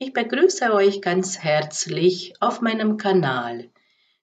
Ich begrüße euch ganz herzlich auf meinem Kanal.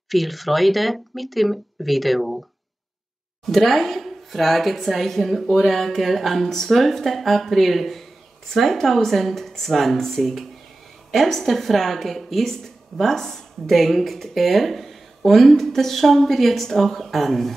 Viel Freude mit dem Video. Drei Fragezeichen Orakel am 12. April 2020. Erste Frage ist, was denkt er? Und das schauen wir jetzt auch an.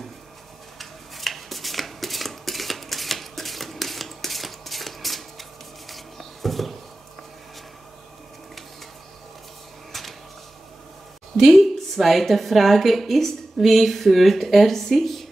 Die zweite Frage ist, wie fühlt er sich?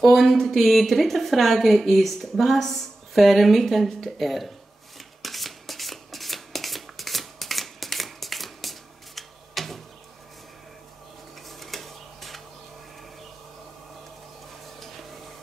Und die dritte Frage ist, was vermittelt er?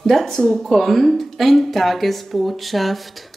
Dazu kommt ein Tagesbotschaft.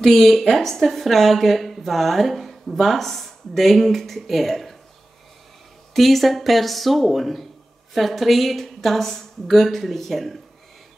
Die erste Frage war, was denkt er? Diese Person vertritt das Göttliche.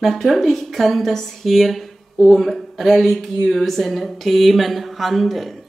Natürlich kann das hier um religiöse Themen handeln,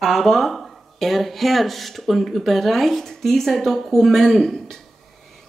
aber er herrscht und überreicht dieses Dokument.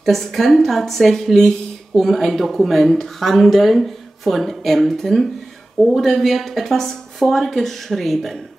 Das kann tatsächlich um ein Dokument handeln von Ämtern oder wird etwas vorgeschrieben.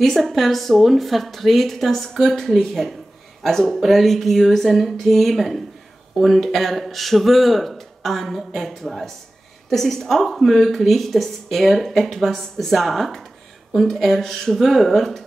Diese Person vertritt das Göttliche, also religiösen Themen, und er schwört an etwas. Das ist auch möglich, dass er etwas sagt und er schwört,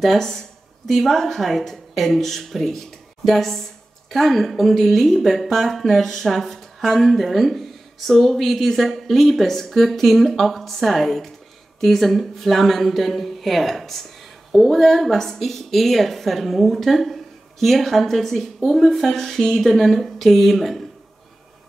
das die Wahrheit entspricht. Das kann um die Liebe, Partnerschaft handeln, so wie diese Liebesgöttin auch zeigt, diesen flammenden Herz. Oder was ich eher vermute, hier handelt es sich um verschiedene Themen.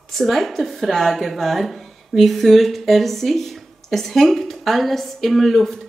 Zweite Frage war, wie fühlt er sich? Es hängt alles im Luft.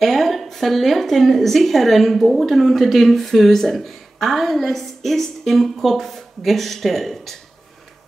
Er verliert den sicheren Boden unter den Füßen. Alles ist im Kopf gestellt.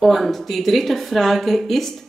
Und die dritte Frage ist,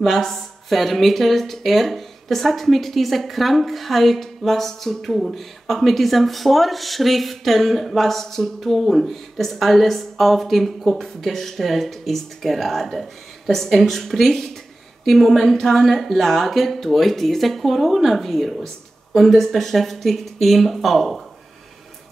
was vermittelt er? Das hat mit dieser Krankheit was zu tun, auch mit diesen Vorschriften was zu tun, dass alles auf dem Kopf gestellt ist gerade. Das entspricht die momentane Lage durch diese Coronavirus und es beschäftigt ihn auch.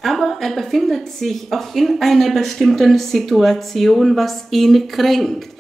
Aber er befindet sich auch in einer bestimmten Situation, was ihn kränkt.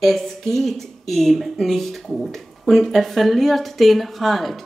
Es geht ihm nicht gut und er verliert den Halt.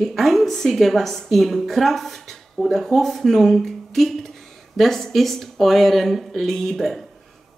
Die einzige, was ihm Kraft oder Hoffnung gibt, das ist euren Liebe.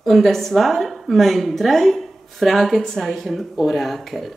Und das war mein drei Fragezeichen Orakel.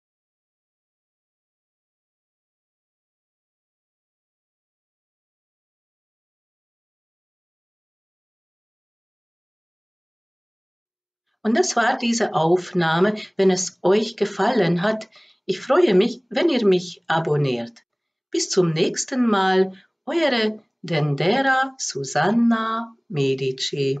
Und das war diese Aufnahme. Wenn es euch gefallen hat, ich freue mich, wenn ihr mich abonniert. Bis zum nächsten Mal, eure Dendera Susanna Medici.